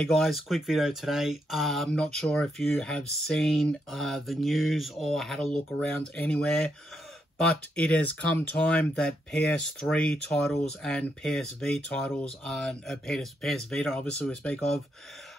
Hey guys, quick video today. Uh, I'm not sure if you have seen uh, the news or had a look around anywhere, but it has come time that PS3 titles and PSV titles, are, uh, PS, PS Vita obviously we speak of,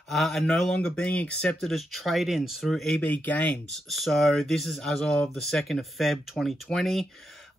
uh, are no longer being accepted as trade-ins through EB Games. So this is as of the 2nd of Feb 2020.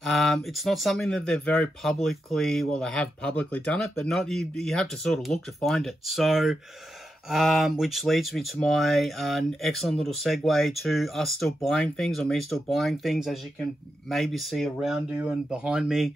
Um, it's not something that they're very publicly, well, they have publicly done it, but not you. You have to sort of look to find it. So, um, which leads me to my uh, excellent little segue to us still buying things, or me still buying things, as you can maybe see around you and behind me.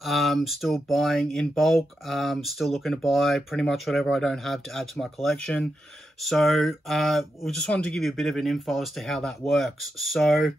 Um, still buying in bulk. Um, still looking to buy pretty much whatever I don't have to add to my collection. So, uh, we just wanted to give you a bit of an info as to how that works. So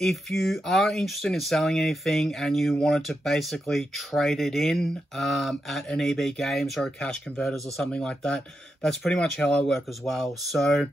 if you are interested in selling anything and you wanted to basically trade it in um, at an EB Games or a Cash Converters or something like that, that's pretty much how I work as well. So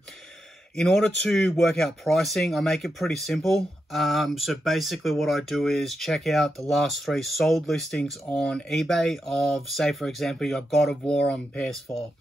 in order to work out pricing, I make it pretty simple. Um, so basically what I do is check out the last three sold listings on eBay of, say, for example, your God of War on PS4.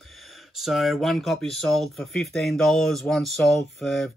So one copy sold for $15, one sold for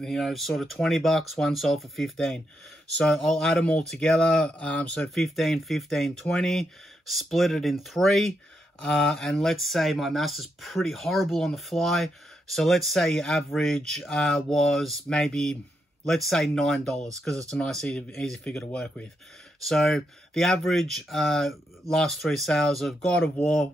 you know, sort of 20 bucks, one sold for 15. So I'll add them all together. Um, so 15, 15, 20, split it in three. Uh, and let's say my mass is pretty horrible on the fly. So let's say your average uh, was maybe, let's say $9 because it's a nice, easy, easy figure to work with. So the average uh, last three sales of God of War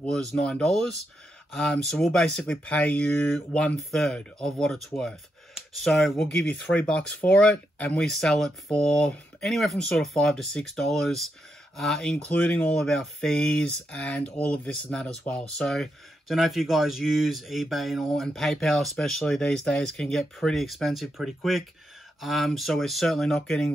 was $9. Um, so we'll basically pay you one third of what it's worth. So we'll give you three bucks for it and we sell it for anywhere from sort of five to six dollars, uh, including all of our fees and all of this and that as well. So don't know if you guys use eBay and all and PayPal especially these days can get pretty expensive pretty quick. Um, so we're certainly not getting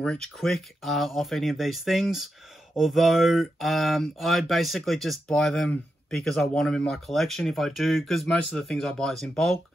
rich quick uh, off any of these things. Although um, I basically just buy them because I want them in my collection. If I do, because most of the things I buy is in bulk.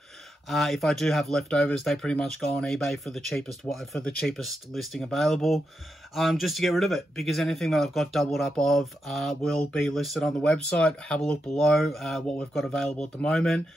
Uh, if I do have leftovers, they pretty much go on eBay for the cheapest for the cheapest listing available, um, just to get rid of it. Because anything that I've got doubled up of uh, will be listed on the website. Have a look below uh, what we've got available at the moment.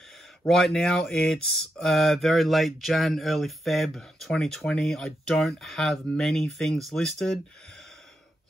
Right now, it's uh, very late Jan, early Feb 2020. I don't have many things listed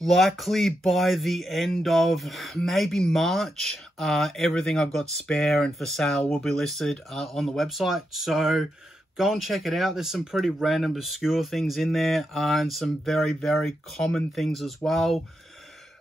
likely by the end of maybe March, uh, everything I've got spare and for sale will be listed uh, on the website. So go and check it out. There's some pretty random, obscure things in there uh, and some very, very common things as well.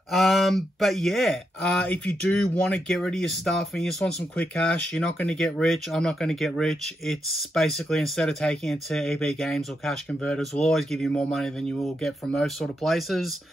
Um, but yeah, uh, if you do want to get rid of your stuff and you just want some quick cash, you're not going to get rich. I'm not going to get rich. It's basically instead of taking it to EB Games or Cash Converters, will always give you more money than you will get from those sort of places.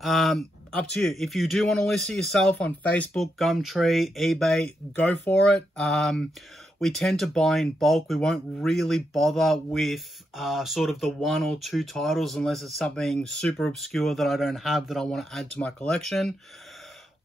Um, up to you. If you do want to list it yourself on Facebook, Gumtree, eBay, go for it. Um, we tend to buy in bulk. We won't really bother with uh, sort of the one or two titles unless it's something super obscure that I don't have that I want to add to my collection.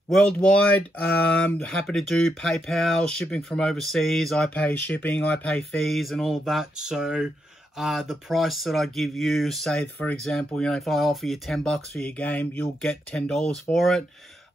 Worldwide, um, happy to do PayPal, shipping from overseas. I pay shipping, I pay fees and all of that. So uh, the price that I give you, say, for example, you know, if I offer you 10 bucks for your game, you'll get $10 for it.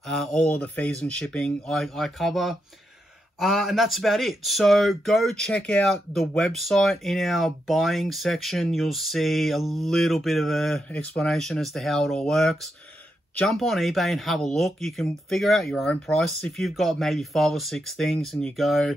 Uh, all the fees and shipping I, I cover. Uh, and that's about it. So go check out the website in our buying section. You'll see a little bit of a explanation as to how it all works. Jump on eBay and have a look. You can figure out your own prices. If you've got maybe five or six things and you go,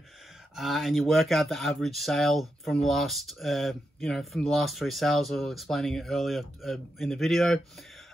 uh, and you work out the average sale from the last, uh, you know, from the last three sales. I was explaining it earlier uh, in the video.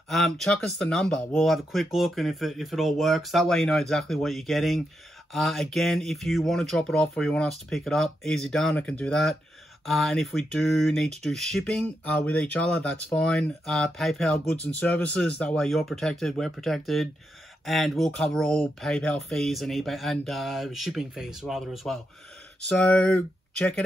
Um, chuck us the number. We'll have a quick look, and if it if it all works, that way you know exactly what you're getting. Uh, again, if you want to drop it off or you want us to pick it up, easy done. I can do that. Uh, and if we do need to do shipping uh, with each other, that's fine. PayPal goods and services. That way you're protected, we're protected and we'll cover all PayPal fees and eBay and uh, shipping fees rather as well. So check it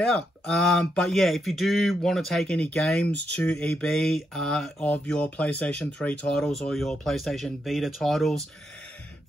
out. Um, but yeah, if you do want to take any games to EB uh, of your PlayStation 3 titles or your PlayStation Vita titles,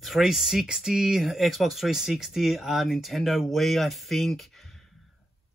360, Xbox 360, uh, Nintendo Wii, I think,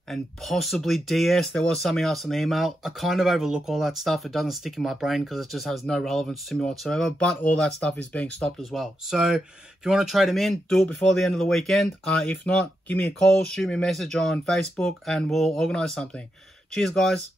and possibly DS. There was something else in the email. I kind of overlook all that stuff. It doesn't stick in my brain because it just has no relevance to me whatsoever. But all that stuff is being stopped as well. So if you want to trade them in, do it before the end of the weekend. Uh, if not, give me a call, shoot me a message on Facebook, and we'll organize something. Cheers, guys.